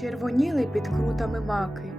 Червоніли під крутами маки,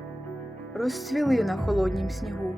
розцвіли на холоднім снігу.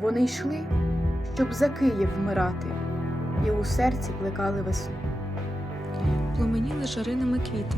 Вони йшли, щоб за Київ вмирати, і у серці плекали весну. Пломеніли жаринами квіти,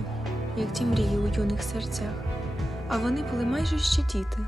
як ті мрії у юних серцях. А вони були майже ще діти,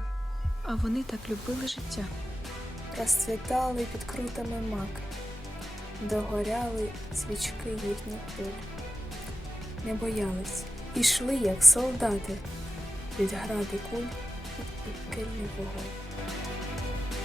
а вони так любили життя. розцвітали під крутами маки, догоряли свічки їхніх пиль. Не боялись, ішли, як солдати, від гради куль під пекельний вогонь.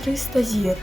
Триста зір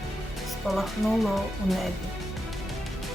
спалахнуло у небі,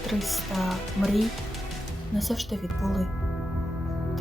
триста мрій назавжди відбули,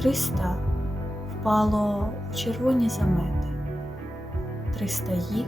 триста впало в червоні замети, триста їх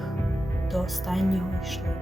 до останнього йшли.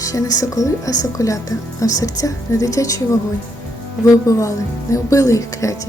Ще не соколи, а соколята, а в серцях не дитячий вогонь. Ви вбивали, не вбили їх кляті,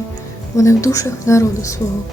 вони в душах народу свого.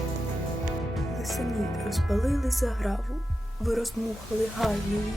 Ви самі розпалили заграву, ви розмухали гальму її,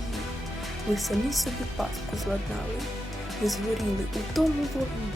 ви самі собі паску зладнали, ви згоріли у тому вогні.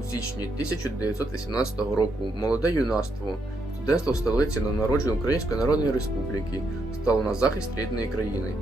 У січні 1918 року молоде юнацтво, студентство в столиці на народження Української Народної Республіки стало на захист рідної країни.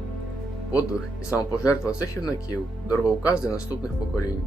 Подвиг і самопожертва цих юнаків дороговказ для наступних поколінь.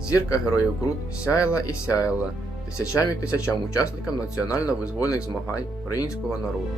Зірка героїв Крут сяяла і сяяла тисячам і тисячам учасникам національно-визвольних змагань українського народу.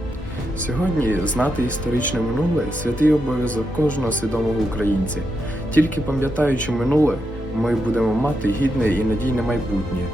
Сьогодні знати історичне минуле святий обов'язок кожного свідомого українця. Тільки пам'ятаючи минуле, ми будемо мати гідне і надійне майбутнє.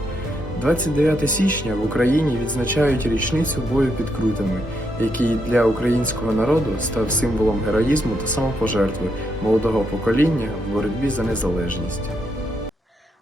29 січня в Україні відзначають річницю бою під крутами, який для українського народу став символом героїзму та самопожертви молодого покоління в боротьбі за незалежність.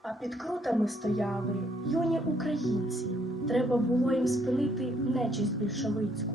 А під крутами стояли юні українці. Треба було їм спинити нечисть більшовицьку.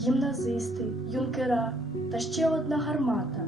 Гімназисти, юнкера та ще одна гармата,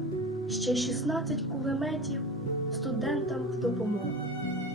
ще 16 кулеметів студентам в допомогу.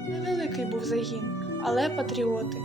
Невеликий був загін, але патріоти.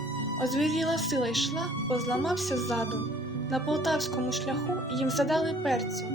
Озвіріла сила йшла, бо зламався ззаду. На полтавському шляху їм задали перцю.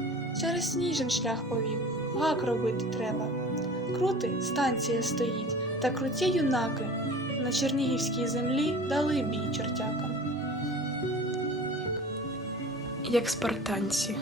Через сніжен шлях повів, гак робити треба. Крути станція стоїть, та круті юнаки на чернігівській землі дали бій чортякам. Як спартанці,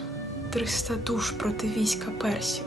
триста душ проти війська персів,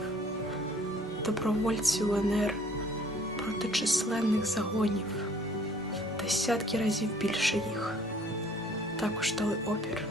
добровольці УНР проти численних загонів, десятки разів більше їх. Також дали опір.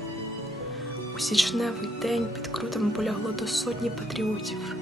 У січневий день під крутами полягло до сотні патріотів,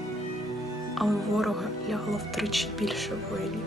а у ворога лягло втричі більше воїнів.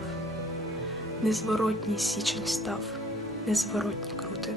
Незворотній січень став, незворотні крути.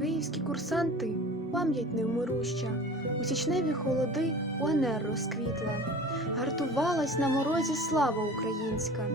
Київські курсанти пам'ять невмируща, у січневі холоди УНР розквітла, гартувалась на морозі слава українська.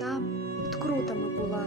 Там під крутами була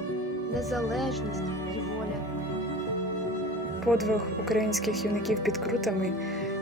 незалежність і воля. Подвиг українських юнаків під крутами,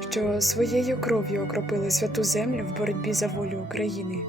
що своєю кров'ю окропили святу землю в боротьбі за волю України,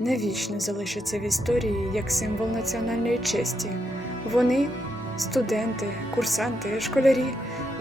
навічно залишиться в історії як символ національної честі. Вони, студенти, курсанти, школярі,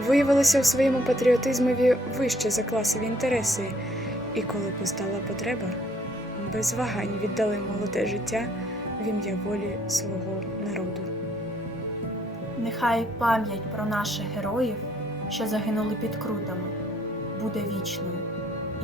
виявилися у своєму патріотизмові вище за класові інтереси, і коли постала потреба, без вагань віддали молоде життя в ім'я волі свого народу. Нехай пам'ять про наших героїв, що загинули під крутами, буде вічною,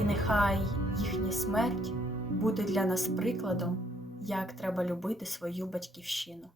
і нехай їхня смерть буде для нас прикладом, як треба любити свою батьківщину.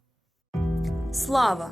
Слава!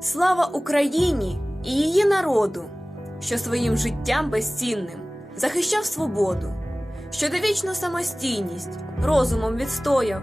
Слава Україні і її народу, що своїм життям безцінним захищав свободу, що довічну самостійність розумом відстояв.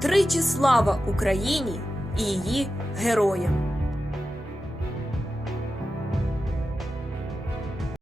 Тричі слава Україні і її героям!